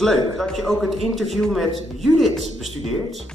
Leuk dat je ook het interview met Judith bestudeert.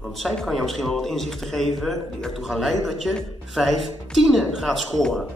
Want zij kan je misschien wel wat inzichten geven die ertoe gaan leiden dat je vijf tienen gaat scoren.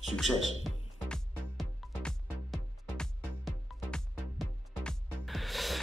Succes!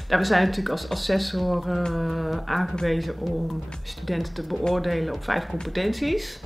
we zijn natuurlijk als assessor uh, aangewezen om studenten te beoordelen op vijf competenties.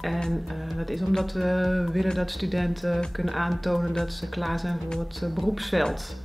En uh, dat is omdat we willen dat studenten kunnen aantonen dat ze klaar zijn voor het uh, beroepsveld.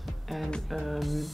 En um,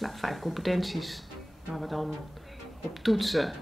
nou, vijf competenties waar we dan op toetsen.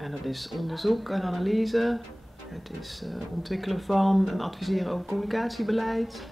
En dat is onderzoek en analyse. Het is uh, ontwikkelen van en adviseren over communicatiebeleid.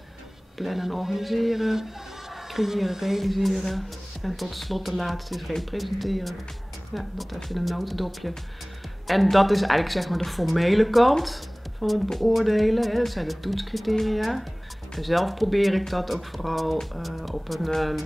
Plannen en organiseren. Creëren, realiseren. En tot slot de laatste is representeren. Ja, dat even een notendopje. En dat is eigenlijk zeg maar de formele kant van het beoordelen. Hè. Dat zijn de toetscriteria. Zelf probeer ik dat ook vooral uh, op een. Uh,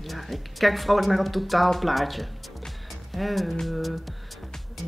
ja, ik kijk vooral naar het totaalplaatje. Hè, uh,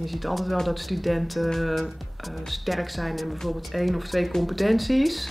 je ziet altijd wel dat studenten sterk zijn in bijvoorbeeld één of twee competenties.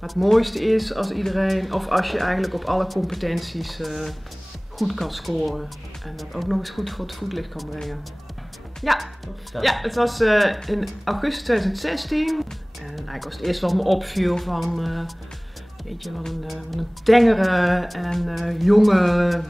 Maar het mooiste is als iedereen, of als je eigenlijk op alle competenties goed kan scoren. En dat ook nog eens goed voor het voetlicht kan brengen. Ja, ja het was in augustus 2016. Eigenlijk was het eerste wat me opviel van, uh, weet je, wat een, uh, wat een tengere en jonge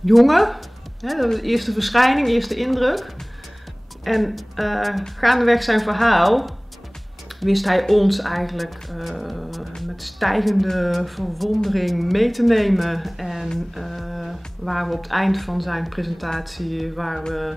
jongen. dat was de eerste verschijning, eerste indruk. En gaandeweg zijn verhaal wist hij ons eigenlijk met stijgende verwondering mee te nemen. En waar we op het eind van zijn presentatie, waar we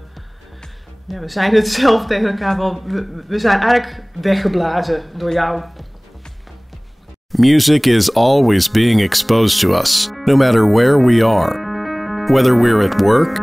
ja, we zijn het zelf tegen elkaar wel. We, we zijn eigenlijk weggeblazen door jou. Music is always being exposed to us, no matter where we are. Whether we're at work,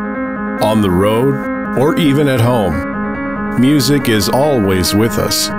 on the road, or even at home. Music is always with us.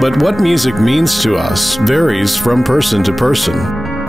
But what music means to us varies from person to person.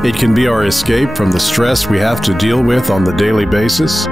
It can be our escape from the stress we have to deal with on the daily basis.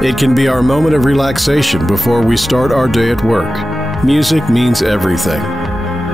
It can be our moment of relaxation before we start our day at work. Music means everything.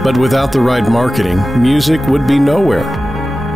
But without the right marketing, music would be nowhere.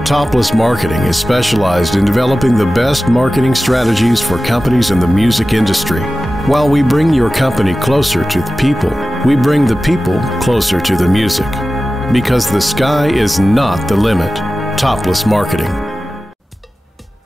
Topless Marketing is specialized in developing the best marketing strategies for companies in the music industry. While we bring your company closer to the people, we bring the people closer to the music. Because the sky is not the limit. Topless Marketing.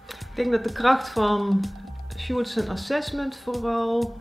Ik denk dat de kracht van Schuurt's assessment vooral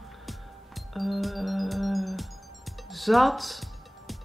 uh, zat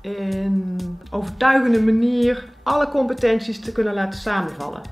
in overtuigende manier alle competenties te kunnen laten samenvallen.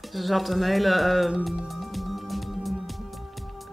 Dus er zat een hele um,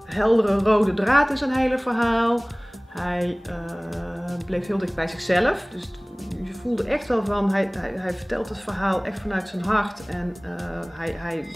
heldere rode draad in zijn hele verhaal. Hij uh, bleef heel dicht bij zichzelf. Dus je voelde echt wel van, hij, hij, vertelt het verhaal echt vanuit zijn hart. En uh, hij, hij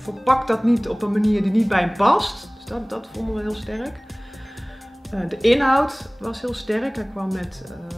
verpakt dat niet op een manier die niet bij hem past. Dus dat, dat vonden we heel sterk. Uh, de inhoud was heel sterk. Hij kwam met uh,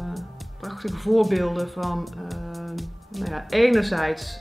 prachtige voorbeelden van, uh, nou ja, enerzijds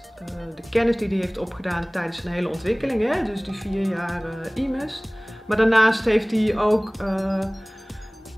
de kennis die hij heeft opgedaan tijdens zijn hele ontwikkeling, hè? dus die vier jaar IMES. Maar daarnaast heeft hij ook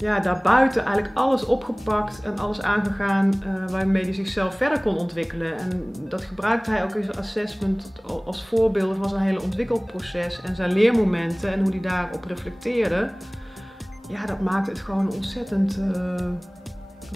ja, daarbuiten eigenlijk alles opgepakt en alles aangegaan uh, waarmee hij zichzelf verder kon ontwikkelen. En dat gebruikte hij ook in zijn assessment als voorbeelden van zijn hele ontwikkelproces en zijn leermomenten en hoe hij daarop reflecteerde. Ja, dat maakte het gewoon een ontzettend uh,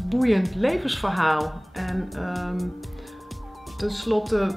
boeiend levensverhaal. En um, tenslotte,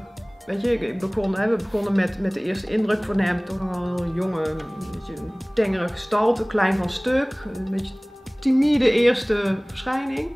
weet je, ik begon, we begonnen met, met de eerste indruk van hem, toch nog wel een jonge, een beetje tengere gestalte, klein van stuk, een beetje timide eerste verschijning.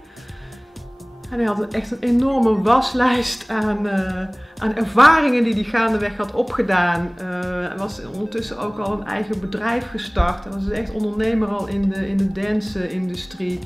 Hij had echt een enorme waslijst aan, uh, aan ervaringen die hij gaandeweg had opgedaan. Uh, hij was ondertussen ook al een eigen bedrijf gestart. Hij was echt ondernemer al in de, in de dance-industrie.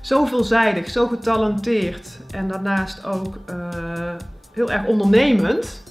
Zo veelzijdig, zo getalenteerd. En daarnaast ook uh, heel erg ondernemend.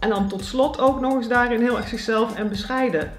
En dan tot slot ook nog eens daarin heel erg zichzelf en bescheiden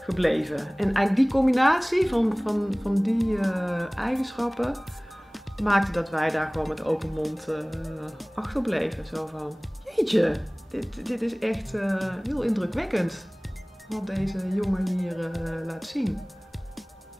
gebleven. En eigenlijk die combinatie van, van, van die uh, eigenschappen maakte dat wij daar gewoon met open mond uh, achter bleven. Zo van, jeetje, dit, dit is echt uh, heel indrukwekkend wat deze jongen hier laat zien.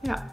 Ja,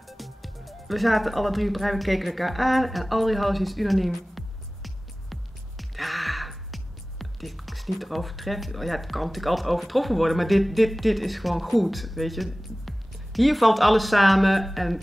we zaten alle drie op rij, we keken elkaar aan en al die hadden iets unaniem. Niet te overtreffen. Ja, het kan natuurlijk altijd overtroffen worden, maar dit, dit, dit is gewoon goed. Weet je. Hier valt alles samen en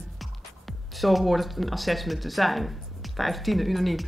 zo hoort het een assessment te zijn. 15 unaniem.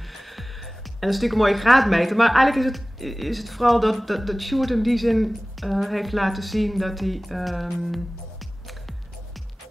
En dat is natuurlijk een mooie graadmeter, maar eigenlijk is het, is het vooral dat, dat, dat Sjoerd in die zin uh, heeft laten zien dat hij um,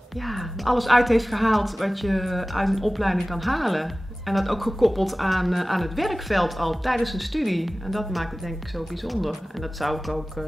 ja, alles uit heeft gehaald wat je uit een opleiding kan halen. En dat ook gekoppeld aan, uh, aan het werkveld al tijdens een studie. En dat maakt het denk ik zo bijzonder. En dat zou ik ook, uh,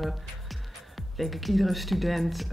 denk ik, iedere student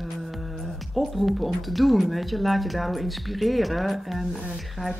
oproepen om te doen. Weet je? Laat je daardoor inspireren en grijp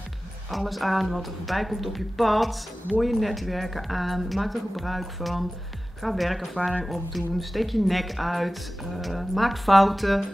alles aan wat er voorbij komt op je pad. Hoor je netwerken aan, maak er gebruik van. Ga werkervaring opdoen, steek je nek uit, maak fouten.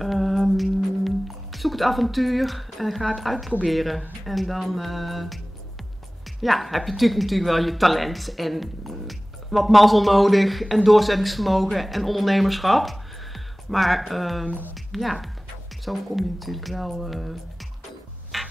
Um, zoek het avontuur en ga het uitproberen. En dan uh, ja, heb je natuurlijk, natuurlijk wel je talent en wat mazzel nodig en doorzettingsvermogen en ondernemerschap. Maar uh, ja, zo kom je natuurlijk wel uh,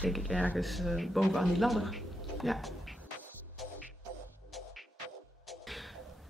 denk ik ergens uh, bovenaan die ladder. Ja.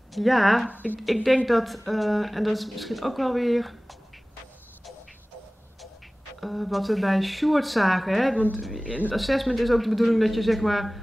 Ja, ik, ik denk dat, en dat is misschien ook wel weer uh, wat we bij Short zagen. Hè? Want in het assessment is ook de bedoeling dat je zeg maar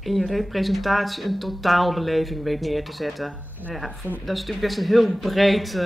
in je representatie een totaalbeleving weet neer te zetten. Nou ja, dat is natuurlijk best een heel breed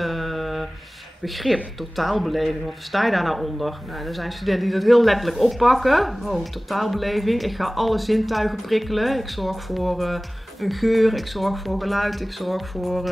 begrip, totaalbeleving. Wat versta je daar nou onder? Nou, er zijn studenten die dat heel letterlijk oppakken. Oh, totaalbeleving. Ik ga alle zintuigen prikkelen. Ik zorg voor een geur, ik zorg voor geluid, ik zorg voor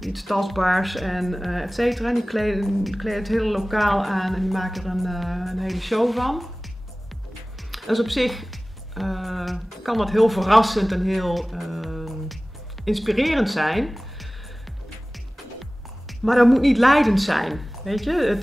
iets tastbaars en uh, et cetera. Die die kleden het hele lokaal aan en die maken er een, een hele show van. Dus op zich kan dat heel verrassend en heel inspirerend zijn. Maar dat moet niet leidend zijn. Weet je,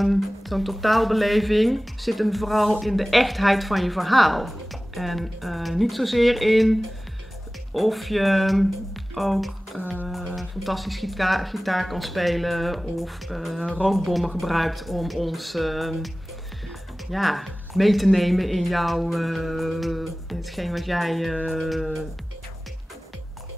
um, zo'n totaalbeleving zit hem vooral in de echtheid van je verhaal. En uh, niet zozeer in of je ook uh, fantastisch gitaar, gitaar, kan spelen of uh, rookbommen gebruikt om ons ehm, ja, mee te nemen in jouw, in hetgeen wat jij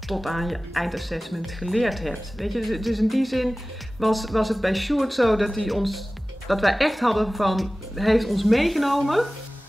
tot aan je eindassessment geleerd hebt. Weet je, dus, dus in die zin was, was het bij Sjoerd zo dat, hij ons, dat wij echt hadden van, hij heeft ons meegenomen,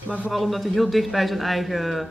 maar vooral omdat hij heel dicht bij zijn eigen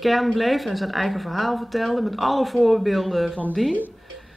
kern bleef en zijn eigen verhaal vertelde, met alle voorbeelden van dien.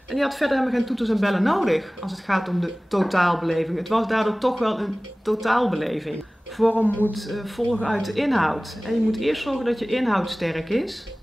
En die had verder helemaal geen toeters en bellen nodig als het gaat om de totaalbeleving. Het was daardoor toch wel een totaalbeleving. Vorm moet uh, volgen uit de inhoud. En je moet eerst zorgen dat je inhoud sterk is.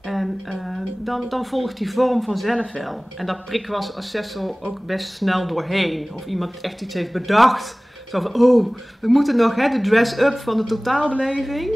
En uh, dan, dan volgt die vorm vanzelf wel. En dat prik was assessor ook best snel doorheen. Of iemand echt iets heeft bedacht. Zo van, oh, we moeten nog hè, de dress-up van de totaalbeleving.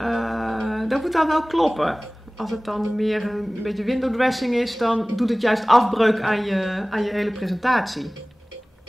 Uh, dat moet dan wel kloppen. Als het dan meer een beetje window dressing is, dan doet het juist afbreuk aan je, aan je hele presentatie.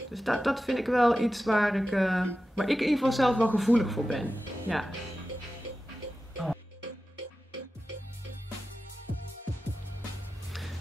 Dus dat, dat vind ik wel iets waar ik, uh, waar ik in ieder geval zelf wel gevoelig voor ben. Ja.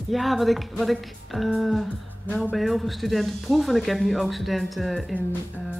Ja, wat ik, wat ik uh, wel bij heel veel studenten proef, en ik heb nu ook studenten in, uh,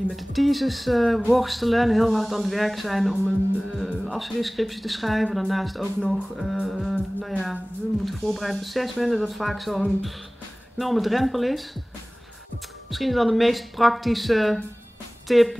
die met de thesis uh, worstelen en heel hard aan het werk zijn om een afstudeerscriptie te schrijven. Daarnaast ook nog, nou ja, we moeten voorbereiden op assessment, dat vaak zo'n enorme drempel is. Misschien is dan de meest praktische tip,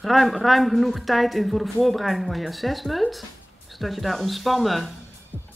ruim, ruim genoeg tijd in voor de voorbereiding van je assessment. Zodat je daar ontspannen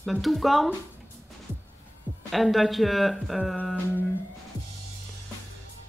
naartoe kan. En dat je, um,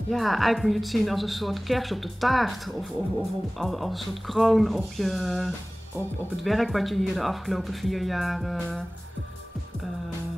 ja, eigenlijk moet je het zien als een soort kers op de taart. Of, of, of, als een soort kroon op, je, op, op het werk wat je hier de afgelopen vier jaar uh,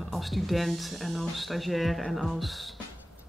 als student en als stagiair en als,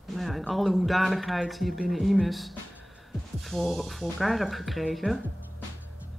nou ja, in alle hoedanigheid hier binnen IMES voor, voor elkaar hebt gekregen.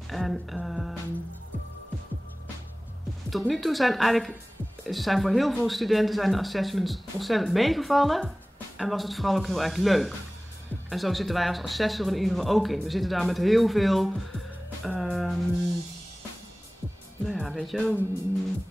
En um, tot nu toe zijn eigenlijk zijn voor heel veel studenten zijn de assessments ontzettend meegevallen en was het vooral ook heel erg leuk. En zo zitten wij als assessor in ieder geval ook in. We zitten daar met heel veel, um, nou ja, weet je, um,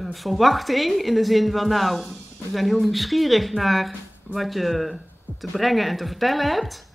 uh, verwachting in de zin van, nou, we zijn heel nieuwsgierig naar wat je te brengen en te vertellen hebt.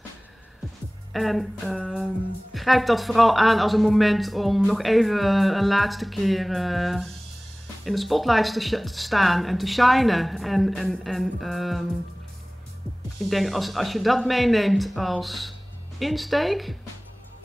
En ehm, grijp dat vooral aan als een moment om nog even een laatste keer uh, in de spotlights te, staan en te shinen. En, en, en ehm, ik denk als, als je dat meeneemt als insteek,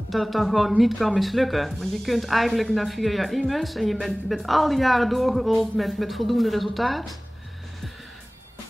dat het dan gewoon niet kan mislukken. Want je kunt eigenlijk na vier jaar IMES en je bent, bent al die jaren doorgerold met, met voldoende resultaat,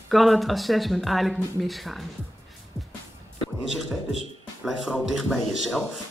kan het assessment eigenlijk niet misgaan. Inzicht, hè? dus blijf vooral dicht bij jezelf.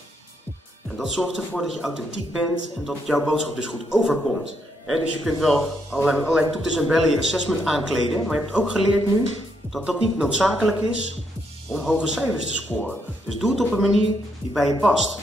En dat zorgt ervoor dat je authentiek bent en dat jouw boodschap dus goed overkomt. Dus je kunt wel allerlei, allerlei en bellen je assessment aankleden, maar je hebt ook geleerd nu dat dat niet noodzakelijk is om hoge cijfers te scoren. Dus doe het op een manier die bij je past.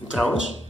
En trouwens,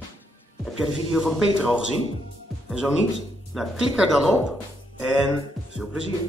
heb jij de video van Peter al gezien? En zo niet? Nou, klik er dan op en veel plezier.